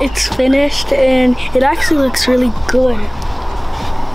It's finished and it actually looks really good.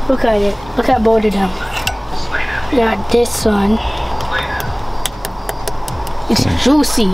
Look at it. Look at both of them. Got this one. It's juicy.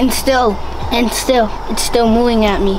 And still, and still, it's still moving at me.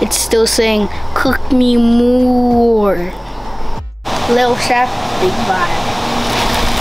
It's still saying, cook me more. Little Chef, big vibe.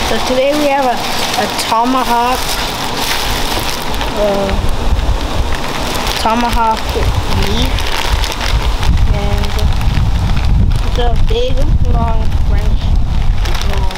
So today we have a, a tomahawk. Uh, tomahawk meat. And it's a big, long French roll.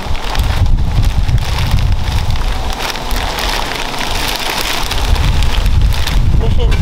This is,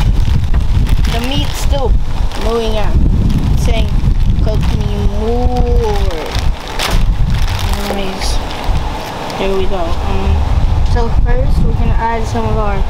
the meat's still moving out, saying, cook me more. Anyways, there we go. Um, so first, we're gonna add some of our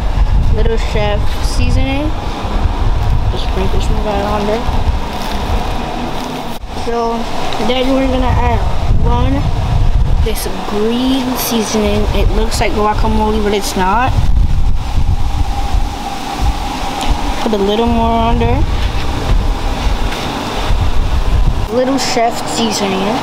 little chef seasoning. Sprinkle some of that on there. So then we're gonna add one this green seasoning. It looks like guacamole, but it's not. Put a little more on there. Little chef seasoning.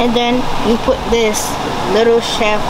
And then you put this little chef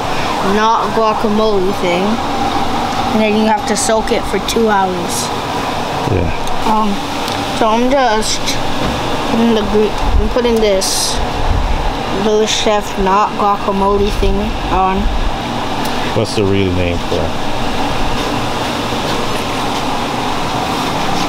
not guacamole thing. And then you have to soak it for two hours. Yeah. Um, so I'm just putting the I'm putting this little chef not guacamole thing on. What's the real name for it?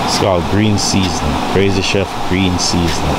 It's called green seasoning. Crazy Chef green seasoning.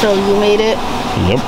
So you made it. Yep.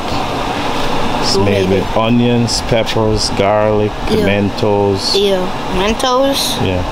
It's Who made made with onions, peppers, garlic, Ew. pimentos. Ew. Mentos. Yeah.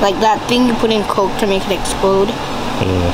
Like that thing you put in Coke to make it explode. yeah.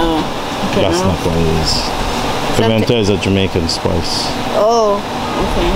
Oh. Okay. That's no. not what it is. Pimento is a Jamaican spice. Oh. Okay.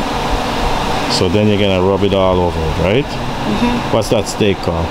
So then you're gonna rub it all over, right? Mm-hmm. What's that steak called?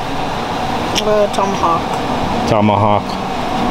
Uh, tomahawk. Tomahawk.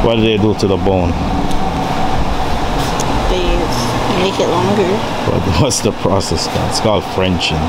What do they do to the bone? They make it longer. What, what's the process called? It's called Frenching.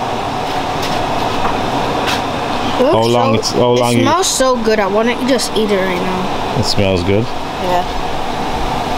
How long So, it's- how long It you- smells so good. I want to just eat it right now. It smells good. Yeah.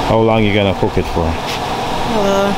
How long you gonna cook it for? Uh,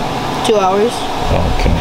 two hours. Okay.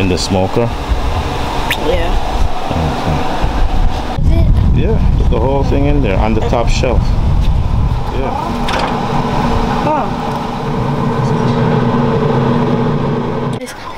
In the smoker? Yeah. Okay. Is it? Yeah, put the whole thing in there on the top shelf. Yeah. Oh.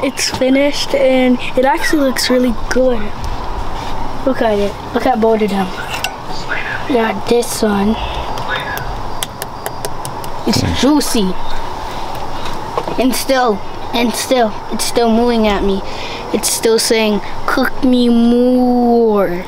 It's finished and it actually looks really good. Look at it. Look at both of them. Got this one. It's juicy. And still, and still, it's still moving at me. It's still saying, cook me more.